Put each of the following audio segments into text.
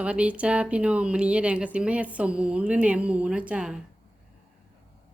สวัสดีจ้าพี่น้องมื้อนี้ยายแดงก็สิมาเฮ็ดสมหมูหรือแหนมหมูเนาะจ้า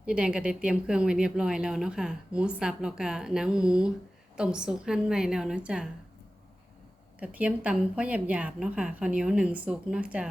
ยายแดงก็ได้เตรียมเครื่องไว้เรียบร้อยแล้วเนาะค่ะ หมูสับแล้วก็หนังหมูต้มสุกหั่นไว้แล้วเนาะจ้ากระเทียมตำพอหยาบๆเนาะค่ะข้าวเหนียวหนึ่งสุกเนาะจ้า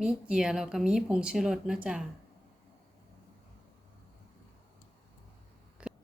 มีเกียร์แล้วก็มีผงชูรสเนาะจ้า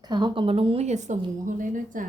ค่ะเฮาก็มาลงมือเฮ็ดสมหมูเฮาเลยเนาะจ้า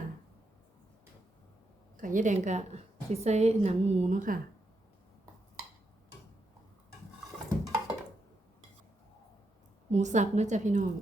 ค่ะยายแดงก็สิใส่หนังหมูเนาะค่ะ หมูสับนะจ๊ะพี่น้อง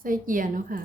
ใส่เกียร์เนาะค่ะ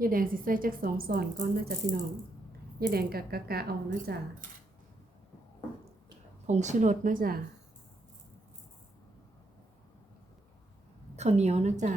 ยาแดงสิใส่จักสองส่อนก่อนนะจ๊ะพี่น้อง ยาแดงกะกะกะเอานะจ๊ะผงชูรสนะจ๊ะข้าวเหนียวนะจ๊ะ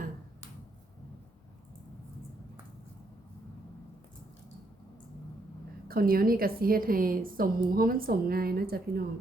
ข้าวเหนียวนี่ก็สิเฮ็ดให้สมหมูเฮามันสมง่ายนะจ๊ะพี่น้อง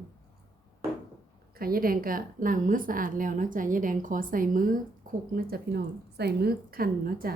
ค่ะยายแดงก็ล้างมือสะอาดแล้วเนาะจ๊ะยายแดงขอใส่มือคลุกนะจ๊ะพี่น้องใส่มือคั่นเนาะจ๊ะ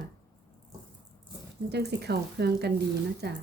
มันจังสิเข้าเครื่องกันดีเนาะจ๊ะ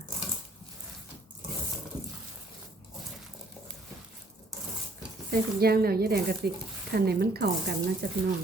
ใส่ทุกอย่างแล้วยายแดงกะสิคันไหนมันเข้ากันนะจ๊ะพี่น้อง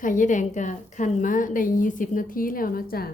ค่ะยายแดงก็คั่นมาได้20นาทีแล้วเนาะจ๊ะ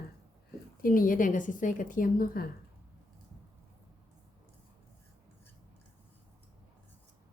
ที่นี่ยายแดงก็สิใส่กระเทียมเนาะค่ะ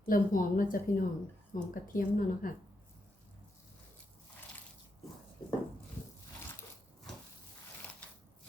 เริ่มหอมแล้วจ้ะพี่น้องหอมกระเทียมแล้วเนาะค่ะ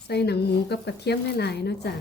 ใส่หนังหมูกับกระเทียมหลายๆเนาะจ้ะ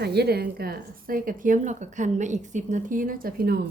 ค่ะยายแดงกะใส่กระเทียมแล้วก็คั้นมาอีกสิบนาทีนะจ๊ะพี่น้อง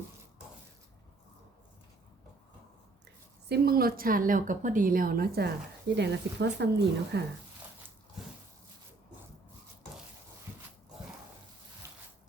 ซิมบังรสชาติแล้วกับพอดีแล้วเนาะจ้ะยายแดงก็สิพอซัมนี่เนาะค่ะ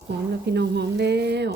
หอมแล้วพี่น้องหอมแล้ว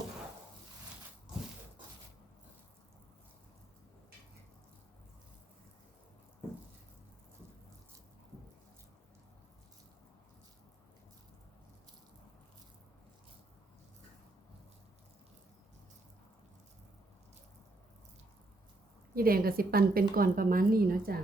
ยี่แดงกับสิปันเป็นก่อนประมาณนี้เนาะจ้ะ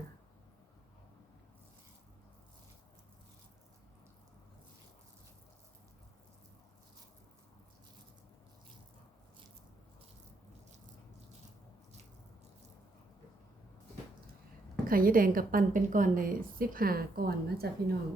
ค่ะยี่แดงกับปันเป็นก่อนเลยสิบหาก่อนนะจ้ะพี่น้อง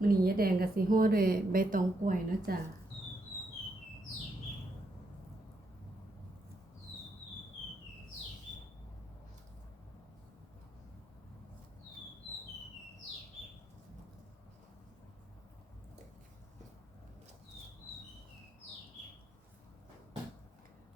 มื้อนี้ยี่แดงกับสีห่อด้วยใบตองป่วยนะจ้ะ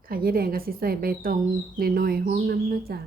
ค่ะยายแดงก็สิใส่ใบตองในหน่อยๆห้องน้ำนะจ้ะ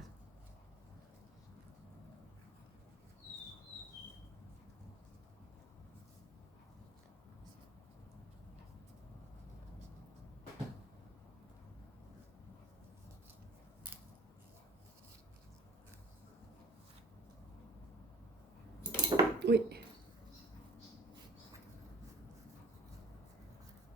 อุ้ย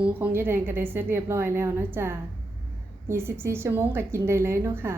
หมูของยายแดงก็ได้เสร็จเรียบร้อยแล้วนะจ๊ะ24 ชั่วโมงก็กินได้เลยเนาะค่ะ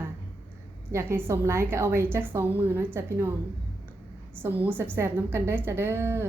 อยากให้สมร้ายก็เอาไว้จักสองมือเนาะจ๊ะพี่น้อง สมหมูแซ่บๆน้ำกันได้จ้ะเด้อ